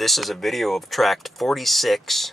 This is a video of tract 46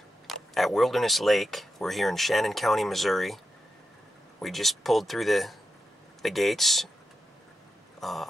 at Wilderness Lake. We're here in Shannon County, Missouri. We just pulled through the the gates uh,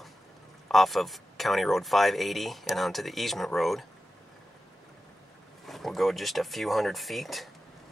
off of County Road 580 and onto the easement road. We'll go just a few hundred feet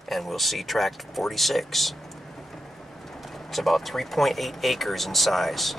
and we'll see tract 46. It's about 3.8 acres in size.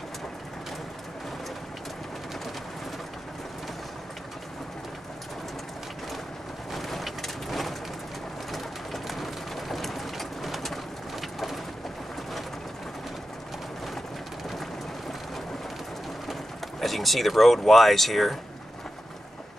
As you can see, the road Y's here,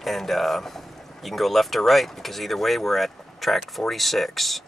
and uh, you can go left or right because either way we're at tract 46.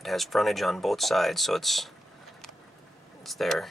It has frontage on both sides, so it's it's there.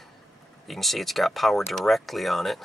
You can see it's got power directly on it.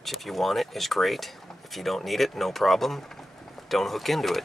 Which if you want it is great. If you don't need it, no problem. Don't hook into it.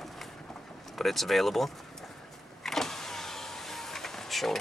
But it's available. Show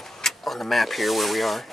on the map here where we are.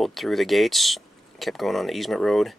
Pulled through the gates, kept going on the easement road,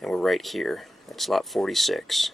and we're right here. That's lot 46.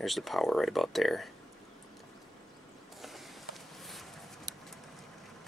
There's the power right about there.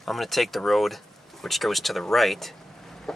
I'm going to take the road which goes to the right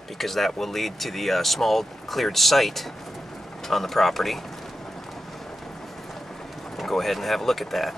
because that will lead to the uh, small cleared site on the property. We'll go ahead and have a look at that.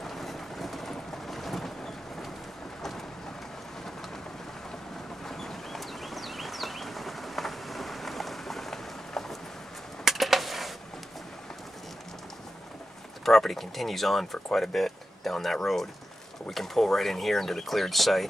Property continues on for quite a bit down that road, but we can pull right in here into the cleared site.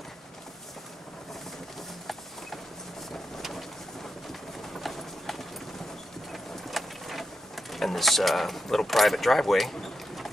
And this uh, little private driveway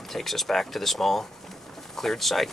takes us back to the small cleared site.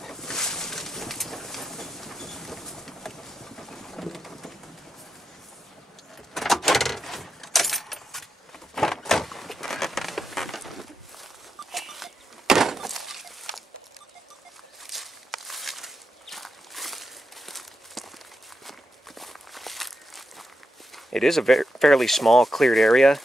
It is a very, fairly small cleared area,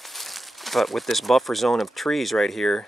but with this buffer zone of trees right here,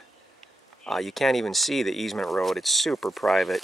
uh, you can't even see the easement road. It's super private.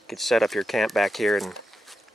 You could set up your camp back here and,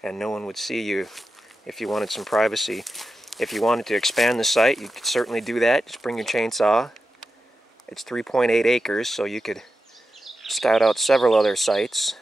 and no one would see you if you wanted some privacy. If you wanted to expand the site, you could certainly do that. Just bring your chainsaw. It's 3.8 acres, so you could scout out several other sites.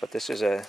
But this is a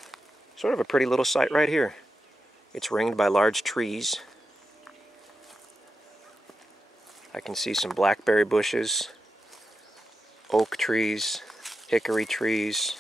sort of a pretty little site right here. It's ringed by large trees. I can see some blackberry bushes, oak trees, hickory trees.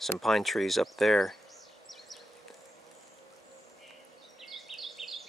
Some pine trees up there.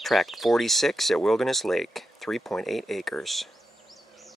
Tract 46 at Wilderness Lake, 3.8 acres.